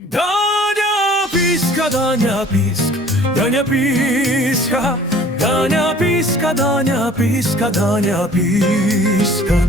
Даня піска, Даня піск, Даня піска, Даня піска, Даня піска, Даня піска.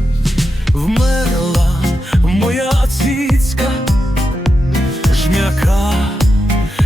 Вмерла моя цицька, жмяка,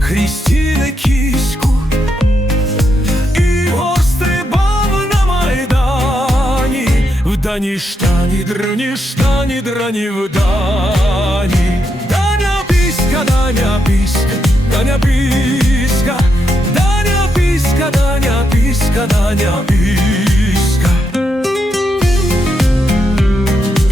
хрістіне кіську. І острибав на майдані, в дані штані, драні штані, драні в дані.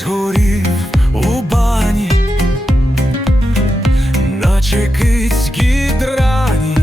Згорів у бані, наче кицькі драні,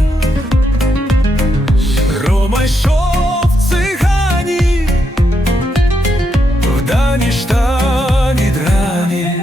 Рома йшов цигані, в дані штані драні.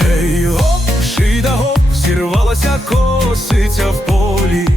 Гей, гоп, шида гоп, зірвалася косиця в полі,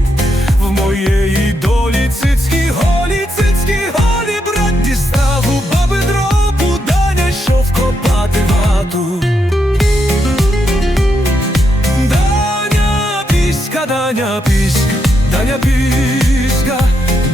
Даня піська, Даня піська,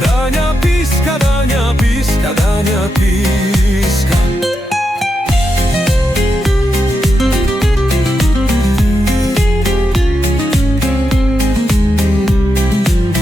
Даня піська, Даня піська, Даня піська.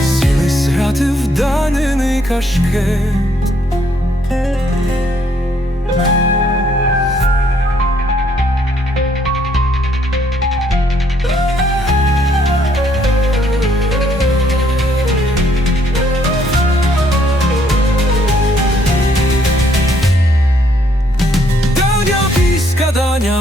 Сіли срати в данини кашкет.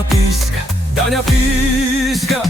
Даня піська, Даня піська,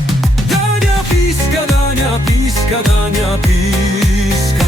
Даня піська, Даня піська, Даня піська.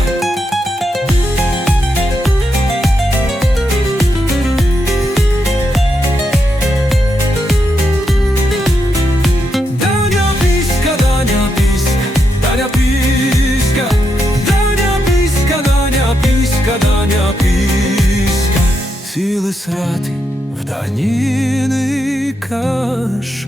Даня срати в даніни ficas.